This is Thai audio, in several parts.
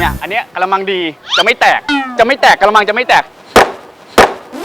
เนี่ยอันเนี้ยกระมังดีจะไม่แตกจะไม่แตกกระมังจะไม่แตก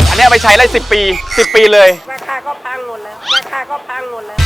อันเนี้ยเอาไปใช้ได้สิปี10ปีเลยราคาก็พังหมดแล้วราคาก็พังหมดแล้ว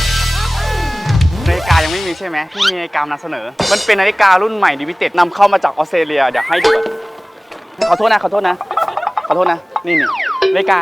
นาฬิกายังไม่มีใช่ไหมที่มีนาฬิกานำเสนอ มันเป็นนาฬิการุ่นใหม่ดิวิเต็ดนำเข้ามาจากออสเตรเลียเดี๋ยวให้ดูก่อนขอโทษนะขอโทษนะขอโทษนะนี่นี่นาฬิกา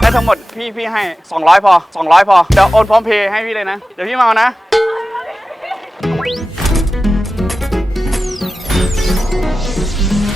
ได้ทั้งหมดพี่พี่ให้ 200 พอ 200 พอ เดี๋ยวโอนพร้อมเพย์ให้พี่เลยนะ เดี๋ยวพี่มาเอานะ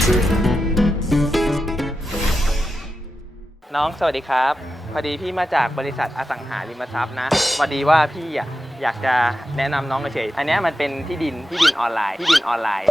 น้องสวัสดีครับ พอดีพี่มาจากบริษัทอสังหาริมทรัพย์นะพอดีว่าพี่อะอยากจะแนะนำน้องเฉยๆอันเนี้ยมันเป็นที่ดินที่ดินออนไลน์ที่ดินออนไลน์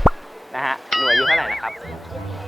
นะฮะหนูอายุเท่าไหร่นะครับ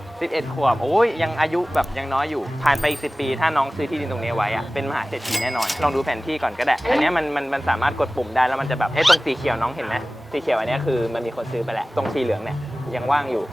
11 ขวบ โอ้ยยังอายุแบบยังน้อยอยู่ ผ่านไปอีก 10 ปี ถ้าน้องซื้อที่ดินตรงนี้ไว้อะเป็นมหาเศรษฐีแน่นอน ลองดูแผนที่ก่อนก็ได้ อันเนี้ยมันมันมันสามารถกดปุ่มได้แล้วมันจะแบบให้ตรงสีเขียวน้องเห็นไหมสีเขียวอันเนี้ยคือมันมีคนซื้อไปแล้ว ตรงสีเหลืองเนี่ยยังว่างอยู่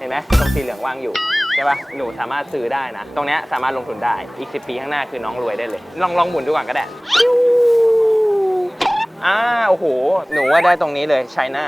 เห็นไหมตรงสีเหลืองว่างอยู่ใช่ปะหนูสามารถซื้อได้นะ ตรงเนี้ยสามารถลงทุนได้อีก 10 ปีข้างหน้าคือน้องรวยได้เลย ลองลองหมุนดูก่อนก็ได้อ่าโอ้โห หนูว่าได้ตรงนี้เลยไชน่า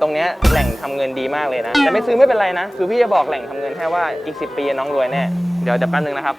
ตรงเนี้ยแหล่งทำเงินดีมากเลยนะ แต่ไม่ซื้อไม่เป็นไรนะ คือพี่จะบอกแหล่งทำเงินแค่ว่าอีก 10 ปีน้องรวยแน่ เดี๋ยวเดี๋ยวแป๊บนึงนะครับ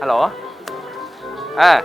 ฮัลโหลเออ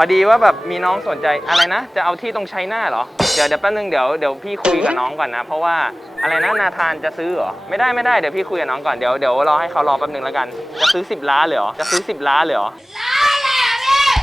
พอดีว่าแบบมีน้องสนใจอะไรนะ จะเอาที่ตรงไชน่าเหรอ เดี๋ยวเดี๋ยวแป๊บนึงเดี๋ยวเดี๋ยวพี่คุยกับน้องก่อนนะ เพราะว่าอะไรนะนาธานจะซื้อเหรอ ไม่ได้ไม่ได้เดี๋ยวพี่คุยกับน้องก่อนเดี๋ยวเดี๋ยวรอให้เขารอแป๊บนึงแล้วกัน จะซื้อ 10 ล้านเหรอ จะซื้อ 10 ล้านเลยเหรอ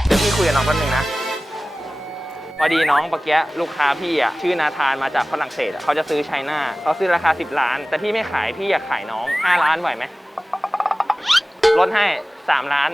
เดี๋ยวพี่คุยกับน้องแป๊บนึงนะ พอดีน้องเมื่อกี้ลูกค้าพี่อะชื่อนาธานมาจากฝรั่งเศสอะเขาจะซื้อไชน่าเขาซื้อราคา 10 ล้าน แต่พี่ไม่ขายพี่อยากขายน้อง 5 ล้านไหวไหมลดให้ 3 ล้าน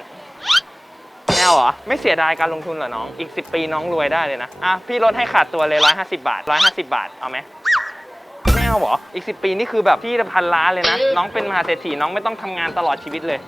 แนวเหรอ ไม่เสียดายการลงทุนเหรอน้อง อีก 10 ปีน้องรวยได้เลยนะ อะ พี่ลดให้ขาดตัวเลย 150 บาท 150 บาท เอาไหมไม่เอาเหรอ อีก 10 ปีนี่คือแบบพี่จะพันล้านเลยนะ น้องเป็นมหาเศรษฐีน้องไม่ต้องทำงานตลอดชีวิตเลย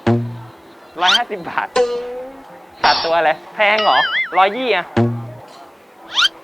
150 บาท ขาดตัวอะไรแพงเหรอร้อยยี่อะ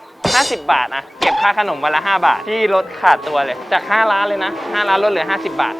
50 บาทนะเก็บค่าขนมวันละ 5 บาทที่ลดขาดตัวเลย จาก 5 ล้านเลยนะ 5 ล้านลดเหลือ 50 บาท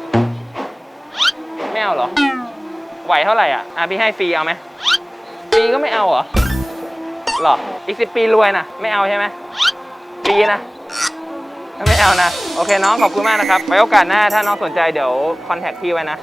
ไม่เอาเหรอ ไหวเท่าไหร่อะ อะพี่ให้ฟรีเอาไหม ฟรีก็ไม่เอาเหรอหรอ อีก10ปีรวยนะไม่เอาใช่ไหมฟรีนะไม่เอานะ โอเคน้องขอบคุณมากนะครับไว้โอกาสหน้าถ้าน้องสนใจเดี๋ยวคอนแทคพี่ไว้นะ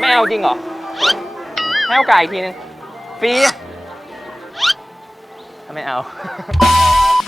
ไม่เอาจริงเหรอ ให้โอกาสอีกทีนึงฟรีไม่เอา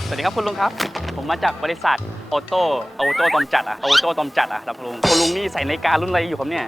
สวัสดีครับคุณลุงครับ ผมมาจากบริษัทโอโต้โอโต้ตอมจัดอะโอโต้ตอมจัดอะครับลุงคุณลุงนี่ใส่นาฬิการุ่นอะไรอยู่ครับเนี่ย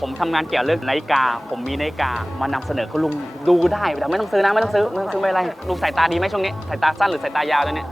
ผมทำงานเกี่ยวเรื่องนาฬิกา ผมมีนาฬิกามานำเสนอคุณลุงดูได้แต่ไม่ต้องซื้อนะไม่ต้องซื้อไม่ต้องซื้อไม่เป็นไรลุงสายตาดีไหมช่วงนี้สายตาสั้นหรือสายตายาวแล้วเนี่ย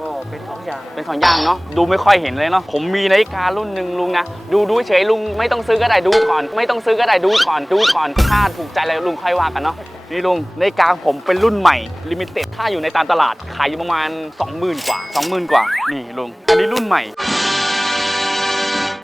ก็เป็นสองอย่างเป็นสองอย่างเนาะดูไม่ค่อยเห็นเลยเนาะผมมีนาฬิการุ่นหนึ่งลุงนะดูดูเฉยลุงไม่ต้องซื้อก็ได้ดูก่อน ไม่ต้องซื้อก็ได้ดูก่อนดูก่อนถ้าถูกใจแล้วลุงค่อยว่ากันเนาะนี่ลุงนาฬิกาของผมเป็นรุ่นใหม่ลิมิเต็ดถ้าอยู่ในตามตลาดขายอยู่ประมาณ 20,000 กว่า 20,000 กว่านี่ลุงอันนี้รุ่นใหม่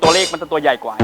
ตัวเลขมันจะตัวใหญ่กว่า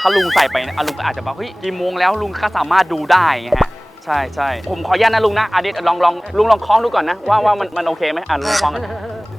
ถ้าลุงใส่ไปเนี่ยอะลุงก็อาจจะบอกเฮ้ยกี่โมงแล้วลุงก็สามารถดูได้ไงฮะใช่ใช่ผมขออนุญาตนะลุงนะอันนี้ลองลองลุงลองคล้องดูก่อนนะว่าว่ามันมันโอเคไหมอะลุงคล้องกัน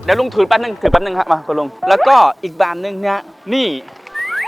เดี๋ยวลุงถือแป๊บนึงถือแป๊บนึงครับมาคุณลุงแล้วก็อีกบบนึงเนี่ยนี่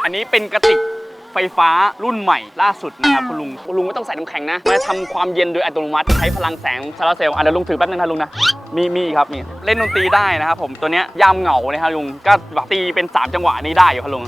อันนี้เป็นกระติกไฟฟ้ารุ่นใหม่ล่าสุดนะครับคุณลุงคุณลุงไม่ต้องใส่น้ำแข็งนะมาทำความเย็นโดยอัตโนมัติใช้พลังแสงโซลาร์เซลล์อะเดี๋ยวลุงถือแป๊บนึงนะลุงนะมีมีครับมีเล่นดนตรีได้นะครับผมตัวเนี้ยยามเหงานะครับลุงก็แบบตีเป็นสามจังหวะนี้ได้อยู่ครับลุง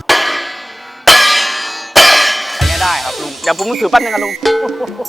ได้ครับลุงเดี๋ยวผมถือแป๊บนึงครับลุง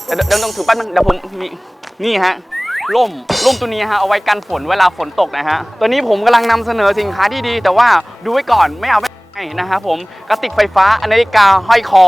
เดี๋ยวเดี๋ยวต้องถือแป๊บนึงเดี๋ยวผมนี่นี่ฮะร่มร่มตัวนี้ฮะเอาไว้กันฝนเวลาฝนตกนะฮะตัวนี้ผมกำลังนำเสนอสินค้าที่ดี แต่ว่าดูไว้ก่อนไม่เอาไม่ให้นะครับผมกระติกไฟฟ้านาฬิกาห้อยคอ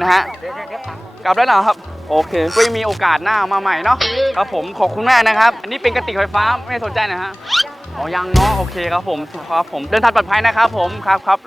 นะฮะเดี๋ยวเดี๋ยวเดี๋ยวปังกลับแล้วเหรอครับ โอเคก็ยังมีโอกาสหน้ามาใหม่เนาะครับผมขอบคุณมากนะครับ อันนี้เป็นกระติกไฟฟ้าไม่สนใจนะฮะอ๋อยังเนาะโอเคครับผมครับผมเดินทางปลอดภัยนะครับผมครับครับ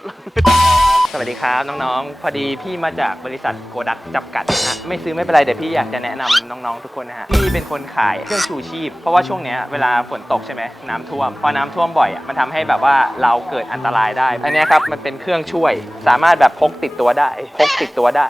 สวัสดีครับน้องๆ พอดีพี่มาจากบริษัทโกดักจำกัดนะฮะไม่ซื้อไม่เป็นไรเดี๋ยวพี่อยากจะแนะนำน้องๆทุกคนนะฮะพี่เป็นคนขายเครื่องชูชีพ เพราะว่าช่วงเนี้ยเวลาฝนตกใช่ไหมน้ำท่วม พอน้ำท่วมบ่อยอะมันทำให้แบบว่าเราเกิดอันตรายได้อันเนี้ยครับมันเป็นเครื่องช่วย สามารถแบบพกติดตัวได้พกติดตัวได้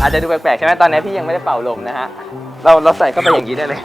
อาจจะดูแปลกๆใช่ไหมตอนนี้พี่ยังไม่ได้เป่าลมนะฮะเราเราใส่เข้าไปอย่างนี้ได้เลย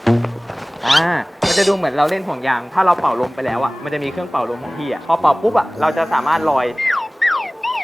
อ่า มันจะดูเหมือนเราเล่นห่วงยาง ถ้าเราเป่าลมไปแล้วอะ มันจะมีเครื่องเป่าลมของพี่อะ พอเป่าปุ๊บอะ เราจะสามารถลอย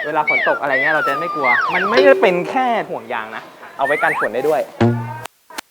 เวลาฝนตกอะไรเงี้ยเราจะไม่กลัว มันไม่ได้เป็นแค่ห่วงยางนะ เอาไว้กันฝนได้ด้วย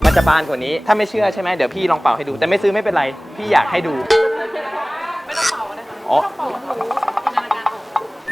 มันจะบานกว่านี้ ถ้าไม่เชื่อใช่ไหมเดี๋ยวพี่ลองเป่าให้ดู แต่ไม่ซื้อไม่เป็นไร พี่อยากให้ดู ไม่ต้องเป่านะอ๋อ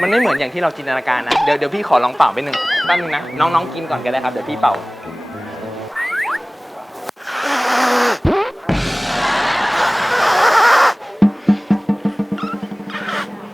มันไม่เหมือนอย่างที่เราจินตนาการนะ เดี๋ยวเดี๋ยวพี่ขอลองเป่าไปหนึ่งแป๊บนึงนะ น้องๆกินก่อนก็ได้ครับ เดี๋ยวพี่เป่า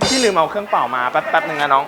พี่ลืมเอาเครื่องเป่ามาแป๊บแป๊บนึงนะน้อง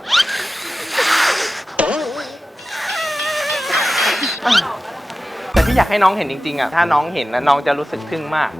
แต่พี่อยากให้น้องเห็นจริงๆอะ ถ้าน้องเห็นนะน้องจะรู้สึกทึ่งมาก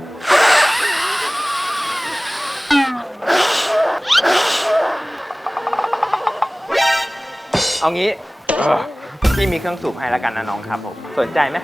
เอางี้ พี่มีเครื่องสูบให้แล้วกันนะน้องครับผม สนใจไหม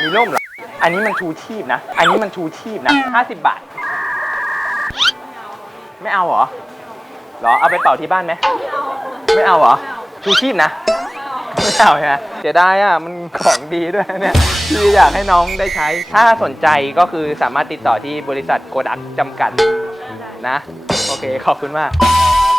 มีร่มเหรอ อันนี้มันชูชีพนะ อันนี้มันชูชีพนะ 50 บาท ไม่เอาเหรอ เหรอ เอาไปเป่าที่บ้านไหม ไม่เอาเหรอ ชูชีพนะ ไม่เอาใช่ไหมเสียดายอะมันของดีด้วยเนี่ยพี่อยากให้น้องได้ใช้ ถ้าสนใจก็คือสามารถติดต่อที่บริษัทโกดักจำกัดนะ โอเคขอบคุณมาก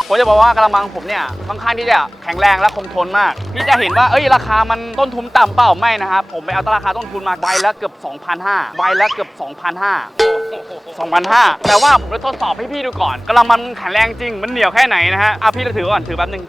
ผมจะบอกว่ากระมังผมเนี่ยค่อนข้างที่จะแข็งแรงและคงทนมากพี่จะเห็นว่าเอ้ยราคามันต้นทุนต่ำเปล่าไม่นะครับผมไปเอาตราคาต้นทุนมาใบละเกือบ2,500ใบละเกือบ2,500 2,500แต่ว่าผมจะทดสอบให้พี่ดูก่อนกระมังมันแข็งแรงจริง มันเหนียวแค่ไหนนะฮะอะพี่จะถือก่อนถือแป๊บนึง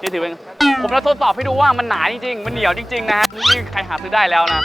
พี่ถือเป็น ผมจะทดสอบให้ดูว่ามันหนาจริงๆ มันเหนียวจริง ๆ นะฮะนี่ใครหาซื้อได้แล้วนะ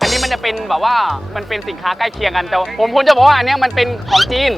อันนี้มันจะเป็นแบบว่ามันเป็นสินค้าใกล้เคียงกัน แต่ผมผมจะบอกว่าอันเนี้ยมันเป็นของจีน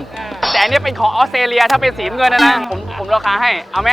แต่อันเนี้ยเป็นของออสเตรเลียถ้าเป็นสีน้ำเงินนะนะ ผมผมราคาให้ เอาไหม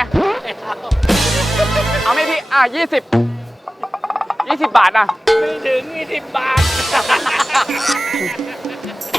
เอาไหมพี่ อะยี่สิบยี่สิบบาทอะ ไม่ถึง 20 บาท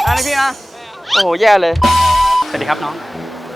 อันนี้พี่นะโอ้โหแย่เลย สวัสดีครับน้อง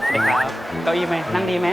สวัสดีครับ เก้าอี้ไหมนั่งดีไหม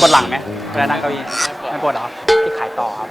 ปวดหลังไหมเวลานั่งเก้าอี้ไม่ปวดเหรอพี่ขายต่อครับ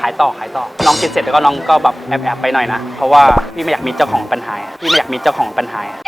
ขายต่อขายต่อน้องกินเสร็จแล้วก็น้องก็แบบแอบแอบไปหน่อยนะ เพราะว่าพี่ไม่อยากมีเจ้าของปัญหาอะพี่ไม่อยากมีเจ้าของปัญหาอะ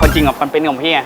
คนจริงอะมันเป็นของพี่ไง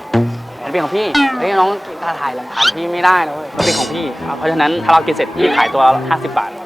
มันเป็นของพี่เฮ้ยน้องถ้าถ่ายหลักฐานพี่ไม่ได้นะเว้ยมันเป็นของพี่อะเพราะฉะนั้นถ้าเรากินเสร็จพี่ขายตัวละ50 บาทมี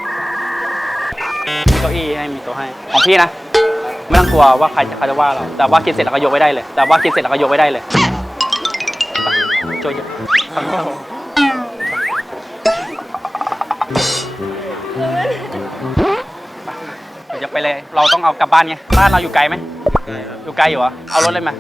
เก้าอี้ให้มีโต๊ะให้ของพี่นะไม่ต้องกลัวว่าใครจะเขาจะว่าเราแต่ว่ากินเสร็จแล้วก็ยกไว้ได้เลย แต่ว่ากินเสร็จแล้วก็ยกไว้ได้เลยไปช่วยยกไปเดี๋ยวไปเลยเราต้องเอากลับบ้านไงบ้านเราอยู่ไกลไหมอยู่ไกลอยู่เหรอเอารถเลยไหม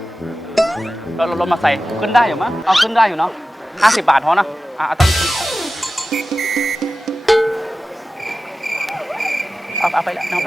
รถรถรถมาใส่ขึ้นได้อยู่มั้งเอาขึ้นได้อยู่เนาะห้าสิบบาทพอเนาะอะเอาต้อง เอาเอาไปแล้วเอาไป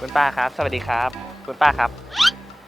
คุณป้าครับ สวัสดีครับ คุณป้าครับ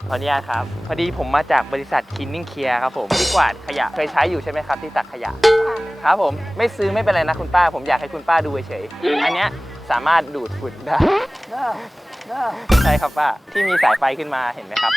ขออนุญาตครับ พอดีผมมาจากบริษัทคินนิ่งเคลียร์ครับผมที่กวาดขยะ เคยใช้อยู่ใช่ไหมครับที่ตักขยะ ครับผม ไม่ซื้อไม่เป็นไรนะคุณป้า ผมอยากให้คุณป้าดูเฉยๆอันเนี้ยสามารถดูดฝุ่นได้เด้อเด้อใช่ครับป้า ที่มีสายไฟขึ้นมาเห็นไหมครับ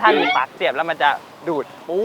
ถ้ามีปลั๊กเสียบแล้วมันจะดูด ปู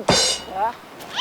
ด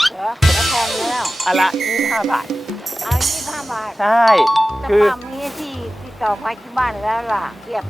เหรอเหรอแล้วแพงแล้วอนละ25 บาท เอา25บาทใช่ แต่คือปั๊มนี้ที่ที่ต่อไฟที่บ้านแล้วล่ะเสียบ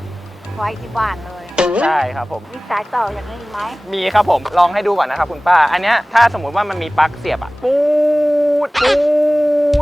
ไฟที่บ้านเลย ใช่ครับผม มีสายต่ออย่างนี้ไหมมีครับผม ลองให้ดูก่อนนะครับคุณป้า อันเนี้ยถ้าสมมุติว่ามันมีปลั๊กเสียบอะปูดปู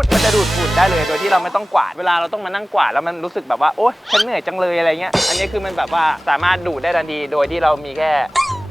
ดมันจะดูดฝุ่นได้เลย โดยที่เราไม่ต้องกวาด เวลาเราต้องมานั่งกวาดแล้วมันรู้สึกแบบว่า โอ๊ยฉันเหนื่อยจังเลยอะไรเงี้ย อันนี้คือมันแบบว่าสามารถดูดได้ทันที โดยที่เรามีแค่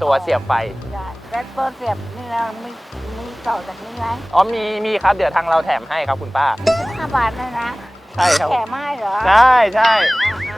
ตัวเสียบไฟ ได้แล้วเปิดเสียบนี่นะมีมี ต่อจากนี้ไหมอ๋อมีมีครับเดี๋ยวทางเราแถมให้ครับคุณป้า25บาทเลยนะใช่ครับ แถมให้เหรอใช่ใช่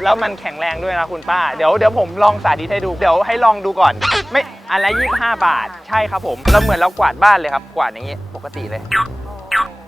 แล้วมันแข็งแรงด้วยนะคุณป้า เดี๋ยวเดี๋ยวผมลองสาธิตให้ดู เดี๋ยวให้ลองดูก่อน ไม่อันละ25 บาท ใช่ครับผมเราเหมือนเรากวาดบ้านเลยครับ กวาดอย่างนี้ปกติเลย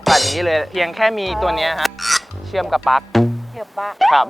กวาดอย่างนี้เลย เพียงแค่มีตัวเนี้ยฮะเชื่อมกับปลั๊กเสียบปะครับ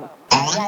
ใหญ่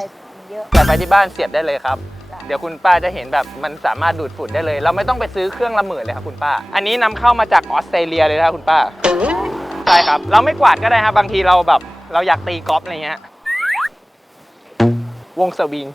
เยอะแต่ไปที่บ้านเสียบได้เลยครับ เดี๋ยวคุณป้าจะเห็นแบบมันสามารถดูดฝุ่นได้เลย เราไม่ต้องไปซื้อเครื่องละหมื่นเลยครับคุณป้า อันนี้นำเข้ามาจากออสเตรเลียเลยนะครับคุณป้าใช่ครับ เราไม่กวาดก็ได้ครับบางทีเราแบบเราอยากตีกอล์ฟอะไรเงี้ยวงสวิง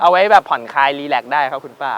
เอาไว้แบบผ่อนคลายรีแลกซ์ได้ครับคุณป้า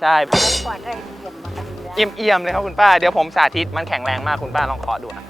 ใช่แล้วกว่าได้เยี่ยมมาดีแล้วเอี่ยมเอี่ยมๆเลยครับคุณป้าเดี๋ยวผมสาธิตมันแข็งแรงมากคุณป้าลองเคาะดูนะ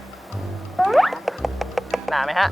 หนาไหมฮะ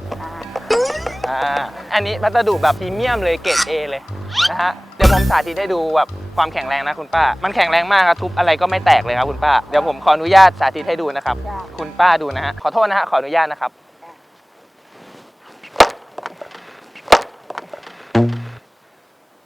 อ่าอ่าอันนี้พัสดุแบบพรีเมียมเลยเกรด A เลยนะฮะเดี๋ยวผมสาธิตให้ดูแบบความแข็งแรงนะคุณป้า มันแข็งแรงมากครับทุบอะไรก็ไม่แตกเลยครับคุณป้าเดี๋ยวผมขออนุญาตสาธิตให้ดูนะครับ จ้ะ คุณป้าดูนะฮะขอโทษนะฮะขออนุญาตนะครับ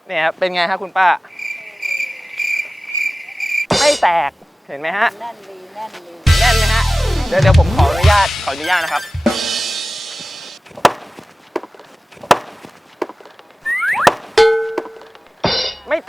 เนี่ยครับเป็นไงฮะคุณป้า ไม่ไม่แตกเห็นไหมฮะ แน่นดีแน่นดี แน่นไหมฮะ เดี๋ยวเดี๋ยวผมขออนุญาตขออนุญาตนะครับ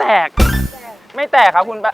แตก ไม่แตกครับคุณปะ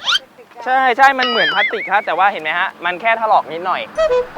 ใช่ใช่มันเหมือนพลาสติกครับแต่ว่าเห็นไหมฮะ มันแค่ถลอกนิดหน่อย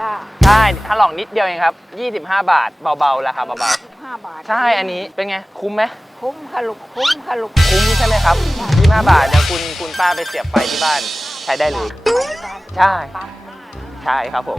จ้าใช่ถลอกนิดเดียวเองครับ 25 บาทเบาๆราคาเบาสิบห้าบาทๆ ใช่อันนี้เป็นไง คุ้มไหม คุ้มค่ะลูกคุ้มค่ะลูกคุ้มใช่ไหมครับ 25 บาทเดี๋ยวคุณคุณป้าไปเสียบไฟที่บ้านใช้ได้เลย ใช่ปั๊มใช่ครับผม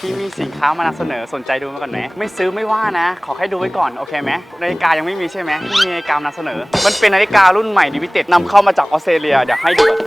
พี่มีสินค้ามานำเสนอสนใจดูมาก่อนไหมไม่ซื้อไม่ว่านะ ขอแค่ดูไว้ก่อนโอเคไหมนาฬิกายังไม่มีใช่ไหมพี่มีนาฬิกามานำเสนอ มันเป็นนาฬิการุ่นใหม่ดิวิเต็ดนำเข้ามาจากออสเตรเลียเดี๋ยวให้ดูก่อน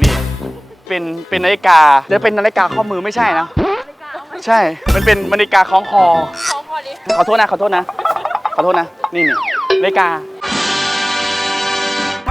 นี่เป็นเป็นนาฬิกาจะเป็นนาฬิกาข้อมือไม่ใช่นะใช่ มันเป็นนาฬิกาคล้องคอขอโทษนะขอโทษนะขอโทษนะนี่นี่นาฬิกา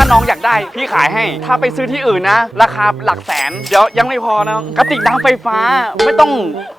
ถ้าน้องอยากได้พี่ขายให้ ถ้าไปซื้อที่อื่นนะ ราคาหลักแสน เดี๋ยวยังไม่พอนะกระติกน้ำไฟฟ้าไม่ต้อง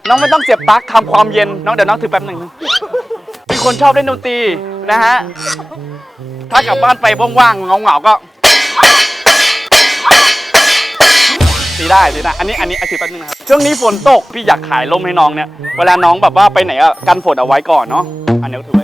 น้องไม่ต้องเสียบปลั๊กทำความเย็นน้องเดี๋ยวน้องถือแป๊บหนึ่งมีคนชอบเล่นดนตรีนะฮะถ้ากลับบ้านไปว่างๆเงาๆก็ตีได้ตีได้อันนี้อันนี้อาชีพแป๊บนึงนะครับช่วงนี้ฝนตกพี่อยากขายร่มให้น้องเนี่ยเวลาน้องแบบว่าไปไหนอะกันฝนเอาไว้ก่อนเนาะอันนี้ถือ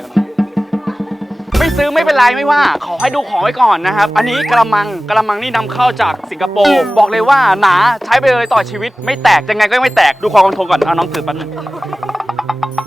ไม่ซื้อไม่เป็นไรไม่ว่า ขอให้ดูของไว้ก่อนนะครับ อันนี้กระมังกระมังนี่นำเข้าจากสิงคโปร์ บอกเลยว่าหนาใช้ไปเลยต่อชีวิต ไม่แตกยังไงก็ไม่แตก ดูความคอนโทรลก่อน เอาน้องถือแป๊บนึง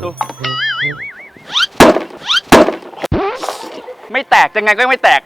ดู ไม่แตกยังไงก็ไม่แตก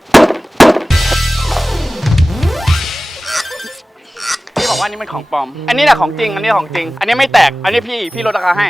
พี่บอกว่านี่มันของปลอม อันนี้แหละของจริง อันนี้ของจริง อันนี้ไม่แตก อันนี้พี่ พี่ลดราคาให้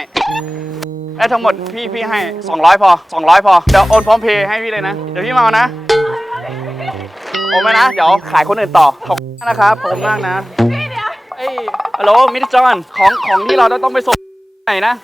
ได้ทั้งหมดพี่พี่ให้ 200 พอ 200 พอ เดี๋ยวโอนพร้อมเพย์ให้พี่เลยนะ เดี๋ยวพี่มาเอานะโอนไปนะ เดี๋ยวขายคนอื่นต่อ ขอบคุณมากนะครับ ขอบคุณมากนะเอ้ยฮัลโหลมิสเตอร์จอนของของที่เราต้องไปส่งไหนนะ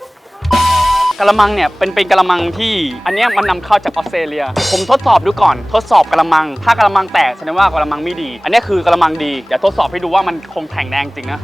กระมังเนี่ยเป็นเป็นกระมังที่อันนี้มันนำเข้าจากออสเตรเลีย ผมทดสอบดูก่อน ทดสอบกระมัง ถ้ากระมังแตกแสดงว่ากระมังไม่ดี อันนี้คือกระมังดีเดี๋ยวทดสอบให้ดูว่ามันคงแข็งแรงจริงนะ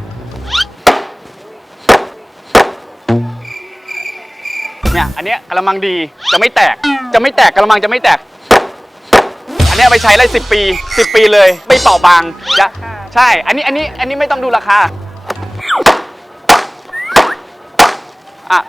เนี่ยอันเนี้ยกระมังดีจะไม่แตก จะไม่แตกกระมังจะไม่แตก อันเนี้ยเอาไปใช้ได้สิปี 10 ปีเลยไม่เป่าบางจะใช่ อันนี้อันนี้อันนี้ไม่ต้องดูราคาอะ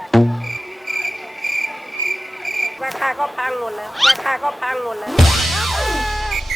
ราคาก็พังหมดแล้ว ราคาก็พังหมดแล้ว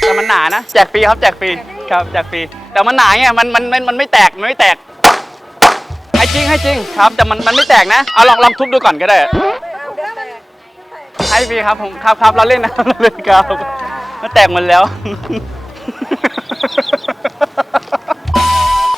แต่มันหนานะแจกฟรีครับแจกฟรีครับแจกฟรีแต่มันหนาไงมันมันมันมันไม่แตกมันไม่แตกให้ จริงให้จริงครับ แต่มันมันไม่แตกนะเอาลองลองทุบดูก่อนก็ได้ ให้ฟรีครับผมครับครับเราเล่นนะเราเล่นครับมันแตกหมดแล้ว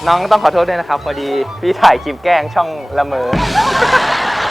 น้องต้องขอโทษด้วยนะครับ พอดีพี่ถ่ายคลิปแกล้งช่องละเมอ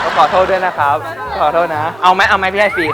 ก็ขอโทษด้วยนะครับ ขอโทษนะ เอาไหมเอาไหมพี่ให้ฟรี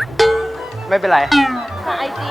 ไม่เป็นไรค่ะ IG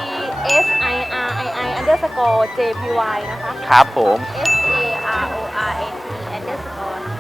S I R I I underscore J P Y นะคะ ครับผม S A R O R A T underscore นะคะ A R E E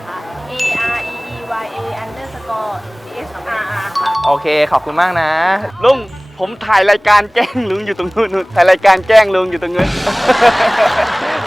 Y A underscore S R R ค่ะ โอเค ขอบคุณมากนะ ลุงผมถ่ายรายการแกล้งลุงอยู่ตรงนู้นนู่นถ่ายรายการแกล้งลุงอยู่ตรงนู้น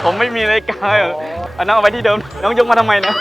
ผมไม่มีรายการหรอกเอาน้องเอาไว้ที่เดิม น้องยกมาทำไมนะ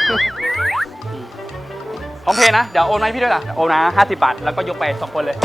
พร้อมเพย์นะ เดี๋ยวโอนมาให้พี่ด้วยล่ะ โอนนะห้าสิบบาท แล้วก็ยกไปสองคนเลย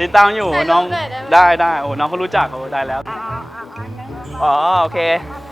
ติดตามอยู่ถ่ายรูปน้องด้วยได้ไหม ได้ได้โอ้น้องเขารู้จักเขาได้แล้วเอาเอาเอาอันนึงอ๋อ โอเค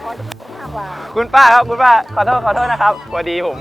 ขอห้าบาทคุณป้าครับ คุณป้า ขอโทษ ขอโทษนะครับพอดีผม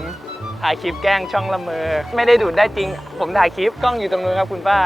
ถ่ายคลิปแกล้งช่องละเมอ ไม่ได้ดูดได้จริง ผมถ่ายคลิปกล้องอยู่ตรงนู้นครับคุณป้า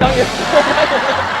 กล้องอยู่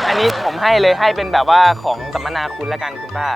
อันนี้ผมให้เลยให้เป็นแบบว่าของสัมมนาคุณแล้วกันคุณป้า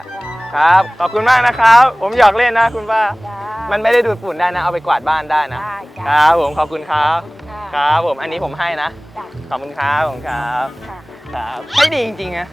ครับ ขอบคุณมากนะครับ ผมหยอกเล่นนะคุณป้าจ้ามันไม่ได้ดูดฝุ่นได้นะ เอาไปกวาดบ้านได้นะได้จ้าครับผมขอบคุณครับค่ะครับผมอันนี้ผมให้นะจ้าขอบคุณครับผมครับค่ะครับใช่ดีจริงๆนะ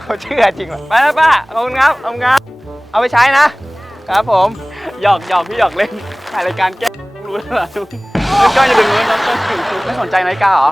เขาเชื่อจริงว่ะไปแล้วป้า ขอบคุณครับ ขอบคุณครับ เอาไปใช้นะ ครับผมหยอกหยอกพี่หยอกเล่นถ่ายรายการแกล้งรู้แล้วล่ะลุงแล้วก็อยู่ตรงนู้นน้องก็อยู่ไม่สนใจนาฬิกาเหรอ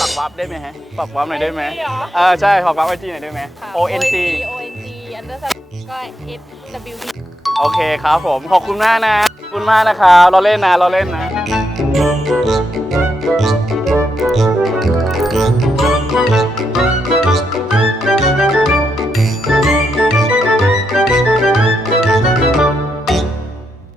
ฝากวับได้ไหมฮะฝากวับหน่อยได้ไหม IG เหรอเออใช่ฝากวับไอจีหน่อยได้ไหมค่ะ O N G O N G underscore ก็ S W D โอเคครับผมขอบคุณมากนะขอบคุณมากนะครับเราเล่นนะเราเล่นนะ